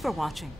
Thanks for watching.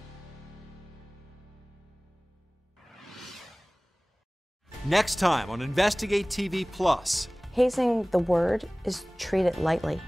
Next time on Investigate TV Plus. Hazing the word is treated lightly.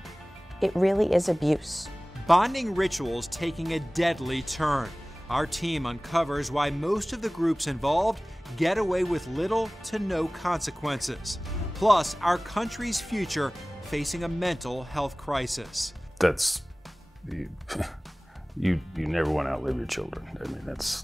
It really is abuse. Bonding rituals taking a deadly turn. Our team uncovers why most of the groups involved get away with little to no consequences. Plus, our country's future facing a mental health crisis. That's you, you you never want to outlive your children. I mean that's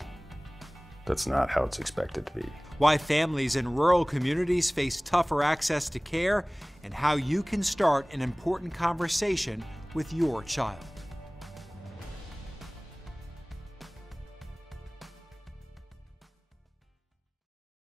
that's not how it's expected to be. Why families in rural communities face tougher access to care and how you can start an important conversation with your child.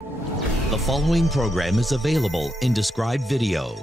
The following program is available in described video.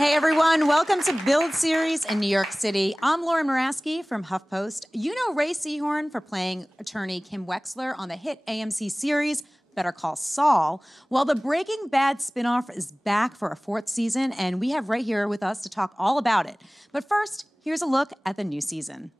Hey everyone, welcome to Build Series in New York City. I'm Lauren Moraski from HuffPost. You know Rhea Seehorn for playing attorney Kim Wexler on the hit AMC series Better Call Saul. Well, the Breaking Bad spinoff is back for a fourth season, and we have right here with us to talk all about it. But first, here's a look at the new season.